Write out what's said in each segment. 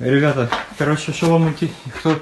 Ребята, короче, вам идти, кто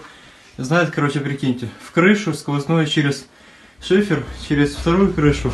знает, короче, прикиньте, в крышу сквозную через шифер, через вторую крышу,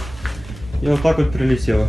и вот так вот прилетело.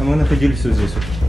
А мы находились вот здесь вот.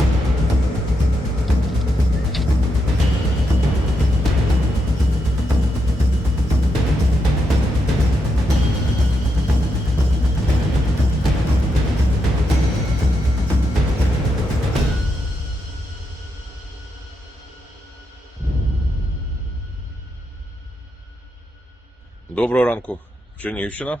Доброго ранку, Чернігівщина.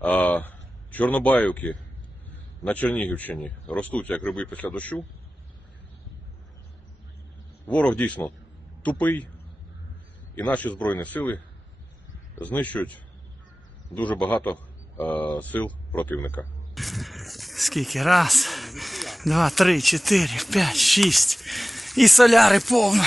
А, на Чернігівщині ростуть як гриби після дощу. Ворог дійсно тупий, і наші Збройні сили знищують дуже багато сил противника. Скільки? Раз, два, три, чотири, п'ять, шість. І соляри повно.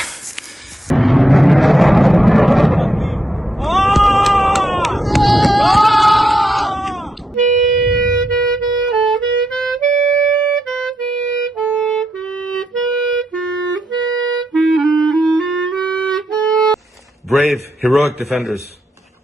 Brave, heroic defenders,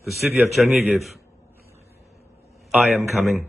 the city of Chernigiv. I am coming.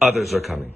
Others are coming.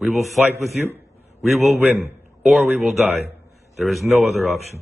We will fight with you. We will win, or we will die. There is no other option.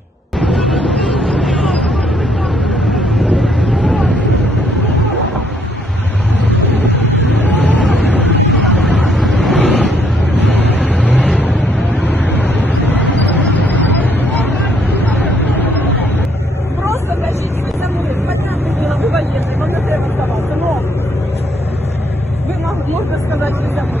Можете сказати, це ми.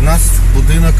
У нас будинок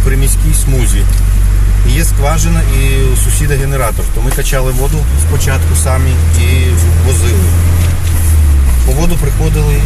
в приміській смузі. Є скважина і у сусіда генератор. То ми качали воду спочатку самі і возили. По воду приходили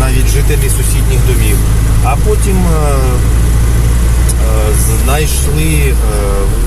навіть жителі сусідніх домів. А потім е, е, знайшли е,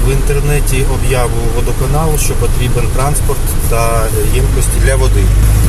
в інтернеті об'яву водоканалу, що потрібен транспорт та ємкості для води.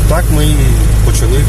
Так ми і почали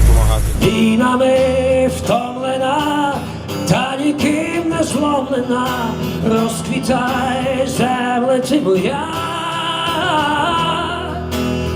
допомагати. Війнами втомлена, та ніким не зломлена, розквітай земле ти моя,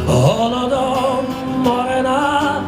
голодом морена,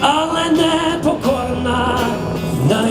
але не покорна,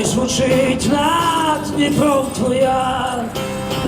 звучить над Дніпром твоя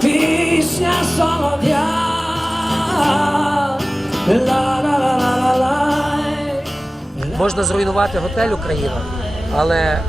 пісня солов'я. Можна зруйнувати готель Україна, але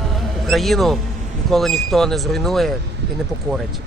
Україну ніколи ніхто не зруйнує і не покорить.